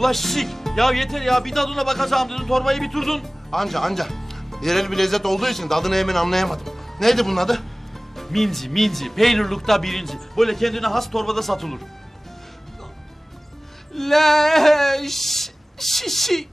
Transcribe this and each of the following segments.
Ula şişik. Ya yeter ya bir tadına bakacağım dedin torbayı biturdun. Anca anca. Yerel bir lezzet olduğu için tadını hemen anlayamadım. Neydi bunun adı? Minzi minzi peynirlukta birinci. Böyle kendine has torbada satılır. Leş şişik.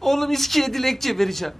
Oğlum İSKİ'ye dilekçe vereceğim.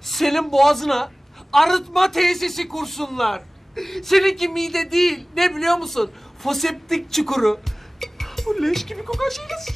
Senin boğazına arıtma tesisi kursunlar. Seninki mide değil. Ne biliyor musun? Foseptik çukuru. Bu leş gibi kokan şeyi nasıl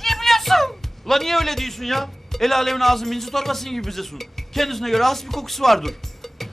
yiyebiliyorsun? Ula niye öyle diyorsun ya? El alemin ağzı minzi torbası gibi bize sun. Kendisine göre has bir kokusu vardır.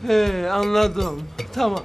He anladım. Tamam.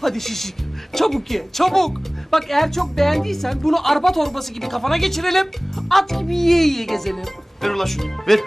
Hadi şişik. Çabuk ye. Çabuk. Bak eğer çok beğendiysen bunu arpa torbası gibi kafana geçirelim. At gibi yiye yiye gezelim. Ver ula şunu ver.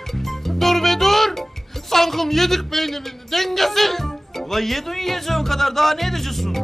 Dur be dur. Sankum yedik peynirini. Dengesiz. Ula yedin yiyeceğin kadar daha ne edeceksin?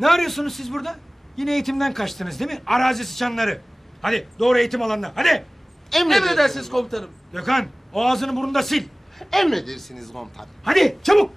Ne arıyorsunuz siz burada? Yine eğitimden kaçtınız değil mi? Arazi sıçanları. Hadi doğru eğitim alanına hadi. Emredersiniz komutanım. Gökhan o ağzını burnunu da sil. Emredersiniz komutanım. Hadi çabuk.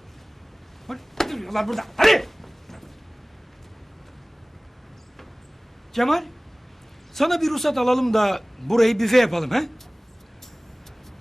Hadi duruyorlar burada hadi. Cemal sana bir ruhsat alalım da burayı büfe yapalım ha?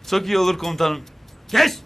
Çok iyi olur komutanım. Kes!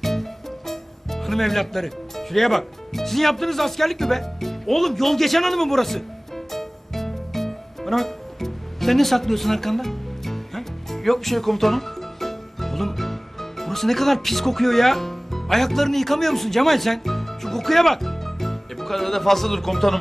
Hanım evlatları. Şuraya bak. Sizin yaptığınız askerlik mi be? Oğlum yol geçen hanı mı burası? Bana bak. Sen ne saklıyorsun arkanda? Ha? Yok bir şey komutanım. Oğlum burası ne kadar pis kokuyor ya. Ayaklarını yıkamıyor musun Cemal sen? Şu kokuya bak. E bu kadar da fazladır komutanım.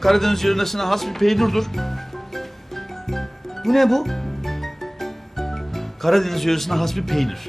Karadeniz yöresine has bir peynirdir. Bu ne bu? Karadeniz yöresine has bir peynir.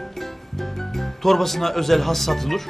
Torbasına özel has satılır.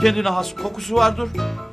Kendine has kokusu vardır.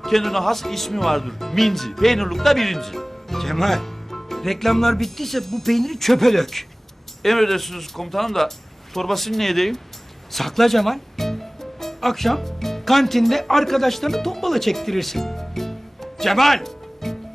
Kendine has ismi vardır. Minzi. Peynirlukta birinci. Cemal. Reklamlar bittiyse bu peyniri çöpe dök. Emredersiniz komutanım da torbasını ne edeyim? Sakla Cemal. Akşam kantinde arkadaşlarını tombala çektirirsin. Cemal!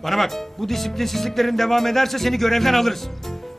Bana bak bu disiplinsizliklerin devam ederse seni görevden alırız.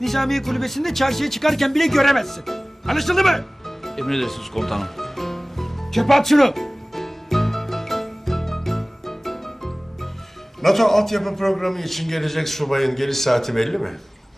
Nizamiye kulübesinde çarşıya çıkarken bile göremezsin. Anlaşıldı mı? Emredersiniz komutanım. Çöpe at şunu. NATO altyapı programı için gelecek subayın geliş saati belli mi?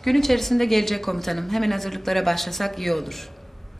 Gün içerisinde gelecek komutanım. Hemen hazırlıklara başlasak iyi olur.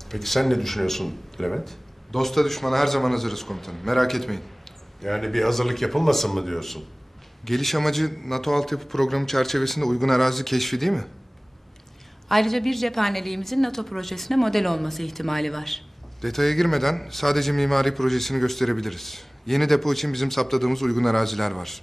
Peki sen ne düşünüyorsun Levent? Dosta düşmana her zaman hazırız komutanım. Merak etmeyin. Yani bir hazırlık yapılmasın mı diyorsun? Geliş amacı NATO altyapı programı çerçevesinde uygun arazi keşfi değil mi? Ayrıca bir cephaneliğimizin NATO projesine model olması ihtimali var. Detaya girmeden sadece mimari projesini gösterebiliriz. Yeni depo için bizim saptadığımız uygun araziler var.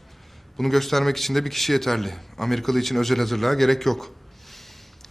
Bunu göstermek için de bir kişi yeterli. Amerikalı için özel hazırlığa gerek yok.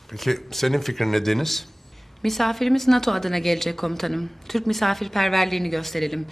Peki senin fikrin ne Deniz? Misafirimiz NATO adına gelecek komutanım. Türk misafirperverliğini gösterelim.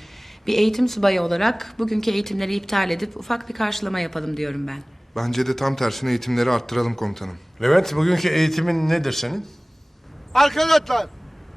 Bir eğitim subayı olarak bugünkü eğitimleri iptal edip ufak bir karşılama yapalım diyorum ben. Bence de tam tersine eğitimleri arttıralım komutanım. Levent bugünkü eğitimin nedir senin? Arkadaşlar,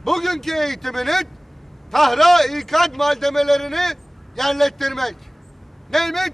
bugünkü eğitiminin tahra ikaz malzemelerini yerleştirmek. Neymiş?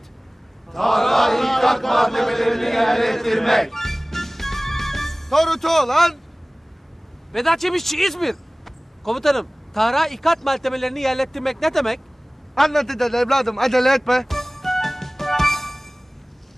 Tahra ikaz malzemelerini yerleştirmek. Sorusu olan Vedat Çemişçi İzmir. Komutanım, tahra ikat malzemelerini yerlettirmek ne demek? anlatacağız evladım acele etme.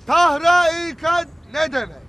Tahra ikaz ne demek?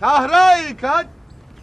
Tahra ikaz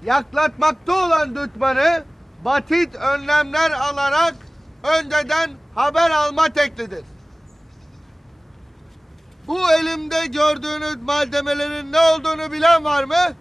yaklatmakta olan düşmanı basit önlemler alarak önceden haber alma teklidir. Bu elimde gördüğünüz malzemelerin ne olduğunu bilen var mı?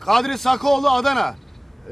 Kadri Sakoğlu Adana.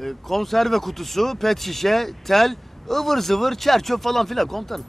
Ee, konserve kutusu, pet şişe, tel, ıvır zıvır, çer çöp falan filan komutanım.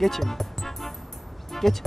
Geç Emre. Geç.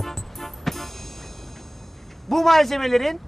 Bu malzemelerin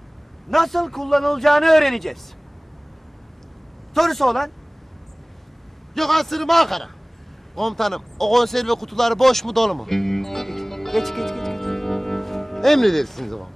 nasıl kullanılacağını öğreneceğiz. Sorusu olan? Gökhan Sırma Ankara. Komutanım o konserve kutuları boş mu dolu mu? Geç geç geç. geç. Emredersiniz komutanım.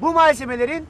Bu malzemelerin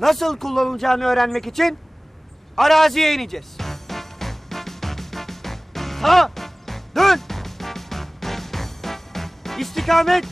nasıl kullanılacağını öğrenmek için araziye ineceğiz. Sağ, dön. İstikamet,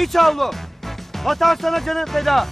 iç avlu. Vatan sana canım feda.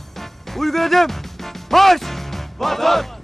Uyguladım. Marş. Vatan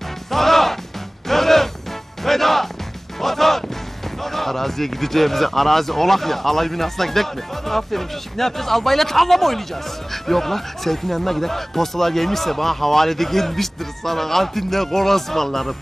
Araziye gideceğimize arazi olak ya. Halay binasına gidek mi? Aferin Şişik. Ne yapacağız? Albayla tavla mı oynayacağız? Yok la Seyfin yanına gider. Postalar gelmişse bana havalede gelmiştir. Sana kantinde kola ısmarlarım.